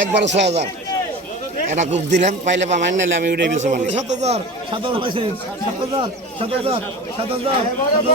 একবার ছয় হাজার। এটা খুব দিলাম, পাইলে পামাই নাইলে আমি উঠে মানে সাত হাজার সাত হাজার সাত হাজার। সাত হাজার সাত হাজার সাত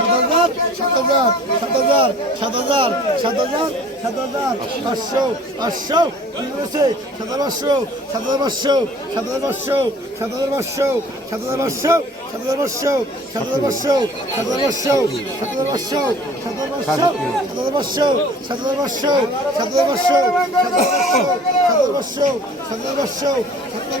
হাজার সাত হাজার সাত হাজার সাত হাজার সাত হাজার সাত হাজার পাঁচশো পাঁচশো কি বলেছে সাত হাজার পাঁচশো সাত হাজার পাঁচশো সাত হাজার পাঁচশো সাত হাজার পাঁচশো সাত হাজার পাঁচশো সাত হাজার পাঁচশো সাত হাজার পাঁচশো সাত হাজার পাঁচশো সাত হাজার পাঁচশো সাত হাজার পাঁচশো সাত হাজার পাঁচশো সাত হাজার পাঁচশো সাত হাজার পাঁচশো সাত হাজার পাঁচশো সাত হাজার পাঁচশো সাত হাজার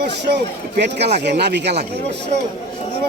পাঁচশো পেট নাভি কালাকে পাঁচশো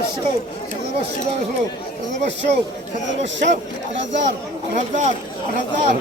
সাত পাঁচশো সাত পাঁচশো টাকা হলো সাত পাঁচশো সাত পাঁচশো আট হাজার আট হাজার আট হাজার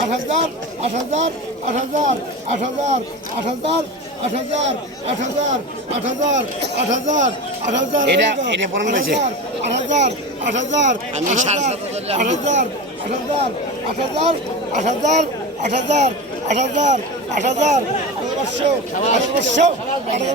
আট হাজার আট হাজার আট হাজার আট হাজার আট হাজার আট হাজার আট হাজার আট হাজার আট হাজার আট হাজার? আট হাজার আট হাজার আট হাজার সাত হাজার আট হাজার আট হাজার আট হাজার আট হাজার আট হাজার আট হাজার আট হাজার আট পাঁচশো আট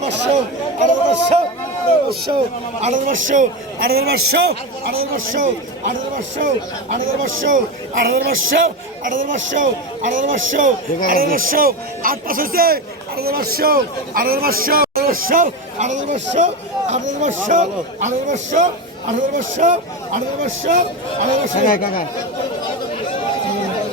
পাঁচশো আট আট পাঁচশো আট পাঁচশো আট পাঁচশো আট পাঁচশো আট পাঁচশো আট পাঁচশো আট পাঁচশো আট পাঁচশো আট পাঁচশো আট পাঁচশো আট পাঁচ হচ্ছে আট পাঁচশো আট পাঁচশো আট পাঁচশো আট পাঁচশো আট পাঁচশো আট পাঁচশো আট পাঁচশো আট পাঁচশো আট পাঁচশো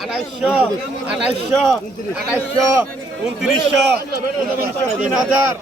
আঠাইশো আঠাইশো আঠাইশো উনত্রিশশো উনত্রিশশো তিন হাজার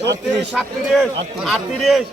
ছত্রিশ সাতত্রিশ আটত্রিশ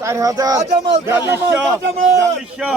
চার হাজার। বিয়াল্লিশশো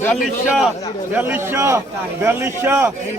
বিয়াল্লিশশো বিয়াল্লিশশো বিয়াল্লিশশো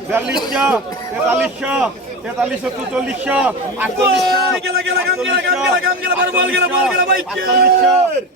বিয়াল্লিশশো তেতাল্লিশশো তেতাল্লিশশো চুচল্লিশশো আটচল্লিশশো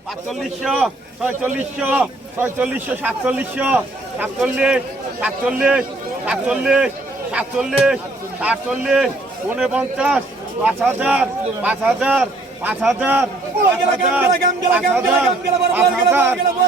পাঁচচল্লিশশো ছয়চল্লিশশো ছয়চল্লিশশো সাতচল্লিশশো সাতচল্লিশ সাতচল্লিশ সাতচল্লিশ সাতচল্লিশ সাতচল্লিশ উনপঞ্চাশ পাঁচ হাজার পাঁচ হাজার পাঁচ হাজার পাঁচ হাজার পাঁচ হাজার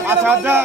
পাঁচ হাজার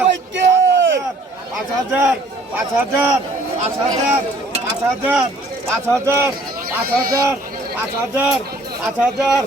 পাঁচ হাজার পাঁচ হাজার পাঁচ হাজার পাঁচ হাজার পাঁচ হাজার পাঁচ হাজার পাঁচ হাজার পাঁচ হাজার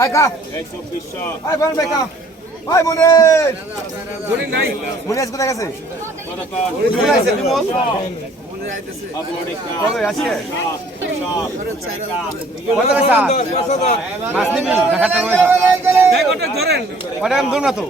আয়কা আয় বল বেকা ভাই মনে মনে নাই মনে আজকে গেছে মনে ওটা আমি ধরনা তো?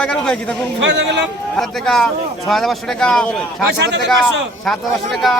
কেন কি তখন 6000 টাকা 6500 টাকা 7500 টাকা 7500 টাকা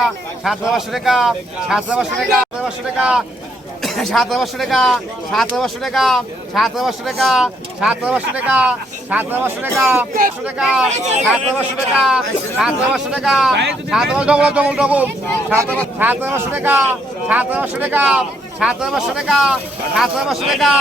7500 টাকা 7500 টাকা 7500 টাকা সাত পাঁচশো টাকা সাত পাঁচশো টাকা সাত পাঁচশো টাকা সাত পাঁচশো টাকা সাত পাঁচশো টাকা পাঁচশো টাকা সাত পাঁচশো টাকা সাত পাঁচশো টাকা সাত পাঁচ ডবল ডবল ডবল সাত সাত পাঁচশো টাকা সাত পাঁচশো টাকা সাত পাঁচশো টাকা সাত পাঁচশো টাকা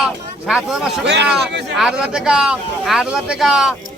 সাত পাঁচশো টাকা আট হাজার টাকা আট হাজার টাকা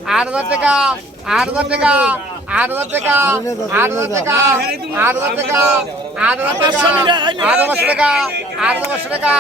আট হাজার টাকা আট হাজার টাকা আট হাজার টাকা আট হাজার টাকা আট হাজার টাকা আট হাজার পাঁচশো টাকা আট পাঁচশো টাকা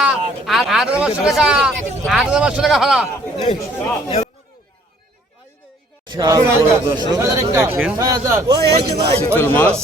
আট পাঁচশো টাকা আট হাজার পাঁচশো হলা দেখেন শীতল মাছ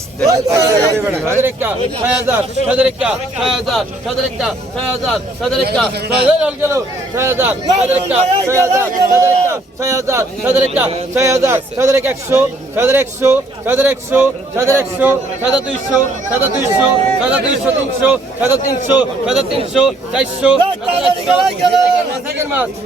একশো সাদের একশো সাদের একশো সাদের একশো সাদা দুইশো সাদা দুইশো সাদা দুইশো তিনশো সাদা তিনশো সাদা তিনশো চারশো সাদা চারশো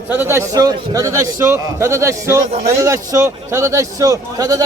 সাদা চারশো সাদা চারশো সাদা চারশো সাদা চারশো সাদা চারশো সাদা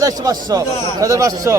চারশো পাঁচশো সাদা পাঁচশো।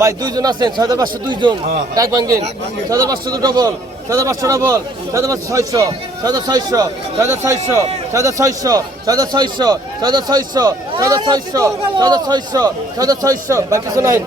ভাই দুইজন আছেন সাদা পাঁচশো দুইজন। ডাক ভাঙ্গেন। সাদা পাঁচশো তো ডবল সাদা পাঁচশো ডবল সাদা পাঁচশো ছয়শো সাদা ছয়শো সাদা ছয়শো সাদা ছয়শো সাদা ছয়শো সাদা ছয়শো সাদা ছয়শো সাদা ছয়শো সাদা ছয়শো। ভাই কিছু নাই।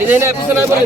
এই যে না কিছু নাই বলে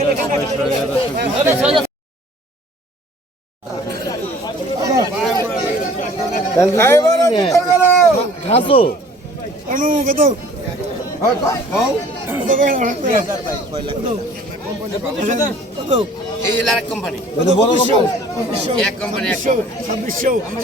সাদা এই Ano ka to?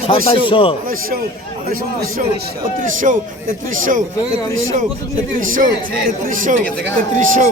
সাতাইশো তেত্রিশশো তেত্রিশশো তেত্রিশশো তেত্রিশশো তেত্রিশশো তেত্রিশশো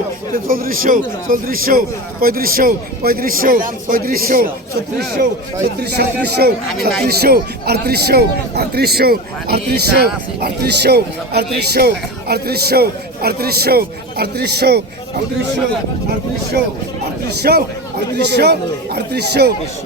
চৌত্রিশশো চৌত্রিশশো পঁয়ত্রিশশো পঁয়ত্রিশশো পঁয়ত্রিশশো ছত্রিশশো ছত্রিশ সাঁত্রিশশো সাঁত্রিশশো আটত্রিশশো আটত্রিশশো আটত্রিশশো আটত্রিশশো আটত্রিশশো আটত্রিশশো আটত্রিশশো আটত্রিশশো আটত্রিশশো আটত্রিশশো আটত্রিশশো আটত্রিশশো আটত্রিশশো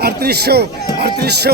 আটত্রিশশো আটত্রিশশো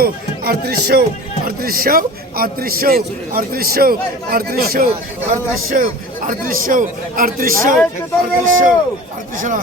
আটত্রিশশো আটত্রিশশো আটত্রিশশো আটত্রিশশো আটত্রিশশো আটত্রিশশো আটত্রিশশো আটত্রিশশো আটত্রিশশো আটত্রিশশো না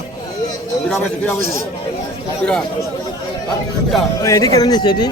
এটি কেন নিচ্ছে এটি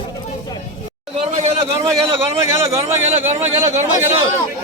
গেল গরমে গেল গরমে গেল গরমে গেল গরমে গেল গরমে গেল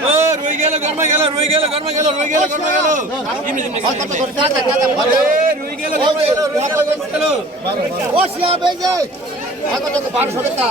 ও রুই গেল গরমে গেল রুই গেল গরমে গেল রুই গেল গরমে গেল রুই গেল গরমে গেল রুই গেল ও শিয়া বেজে আগত তো 1200 টাকা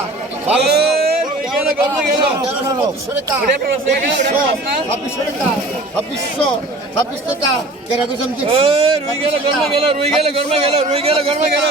গেল 1300 টাকা ওটা আপনার আছে, এটা আপনার আছে না? 2600 টাকা 2600 26 টাকা কেরা কইছম এ, রুই গেল গরমে গেল রুই গেল গরমে গেল রুই গেল গরমে গেল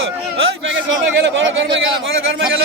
গরমে গেল বড় গরমে গেল বড় গরমে গেল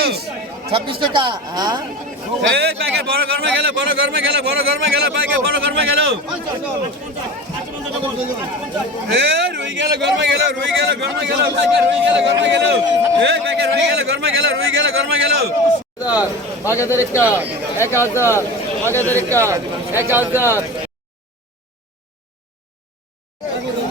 26 টাকা হ্যাঁ? এই প্যাকেট বড় গরমে গেল বড় গরমে গেল বড় গরমে গেল প্যাকেট বড় গরমে গেল। রুই গেল গরমে গেল রুই গেল গরমে গেল প্যাকেট রুই গেল গরমে গেল। এই প্যাকেট রুই গেল গরমে গেল রুই গেল গরমে গেল। বাগেদের একটা এক হাজার বাগেদের একটা এক হাজার।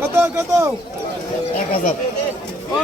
কত কত? এক হাজার। ও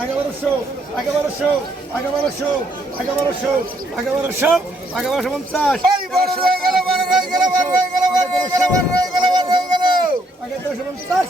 এগারোশো এগারোশো এগারোশো এগারোশো এগারোশো এগারোশো পঞ্চাশ এগারোশো পঞ্চাশ এগারোশো পঞ্চাশ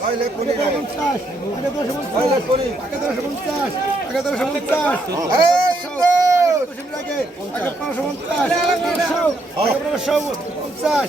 এগারোশো পঞ্চাশ পঞ্চাশ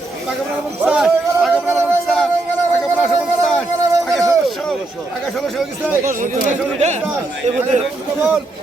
টাকা ষোলোশো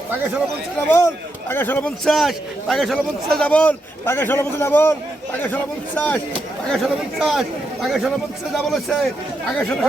টাকা ষোলো পঞ্চাশ ডাবল আগে ষোলো পঞ্চাশ আগে ষোলো পঞ্চাশ ডাবল টাকা ষোলো পঞ্চাশ ডাবল টাকা ষোলো পঞ্চাশ টাকা ষোলো পঞ্চাশ টাকা ষোলো পঞ্চাশ ডাবল হচ্ছে টাকা ষোলো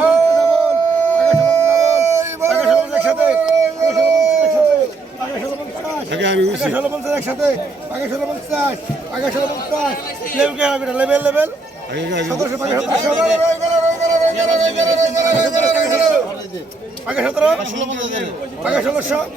টাকা ষোলো একসাথে আগে আমি একসাথে আগে 1650 আগে 1650 লেভেল কে হবে লেভেল লেভেল সতেরোশো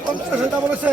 পঞ্চাশ বলেছে